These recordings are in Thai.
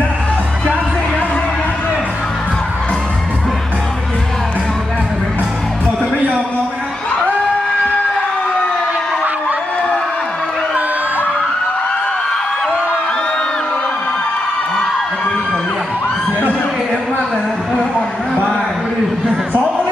ยังยังสิยังสิยังสิเราจะไม่ยอมเราไหมฮะเมื่อกี้คนเรียกเสียงเอฟมากเลยนะอ่อนมากสอง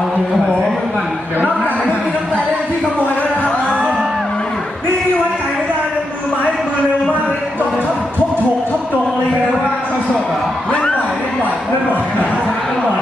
โอ้โหก่อนเดี๋ยวนอกจากไม่มีน้ำใจแล้วที่ขโมยแล้วนะครับนี่นี่ไว้ใจไม่ได้เลยมือไม้มือเร็วมากเลยจงชอบชกโฉกชกจงอะไรแปลเงี้ยว่าว่าชอบศพเหรอเล่นบ่อยเล่นบ่อยเล่นบ่อยเล่นบ่อย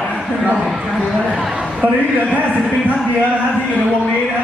ตอนนี้เหลือแค่ศิลปินท่านเดียวนะฮะที่อยู่ในวงนี้นะ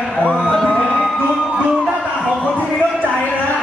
ดูดูหน้าตาของคนที่มีน้ำใจนะฮะ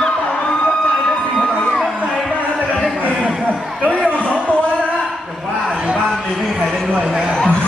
หน้าตาคนที่มีน้ำใจเป็นสิ่งที่มีน้ำใจมากในการเล่นเกมเดี๋ยวอยู่สองตัวแล้วนะฮะผมว่าอยู่บ้านมีไม่มีใครเล่นด้วยใช่ไหมอะไม่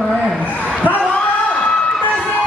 ไม้อะถ้าร้อมแล้วเมซี่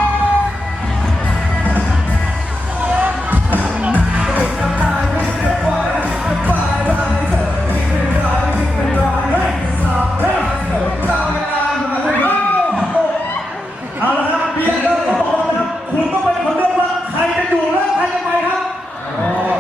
เอาละครับเบียร์ก็บอกแล้วนะครับคุณต้องเป็นคนเลือกว่าใครจะอยู่และใครจะไปครับ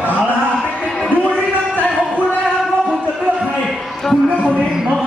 เอาละครับดูที่น้ำใจของคุณแล้วครับว่าคุณจะเลือกใคร คุณเลือกคนนี้น้อง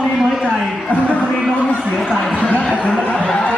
แล้วแต่คุณนะค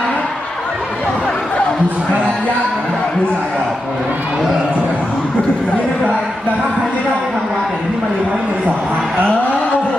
รับผมแพ้ยากนะผู้ชายอะนี่ไม่เป็นไรแต่ถ้าใครที่ได้ทำงานอย่างที่มาอยู่ไว้มีสองพันเออโอ้โห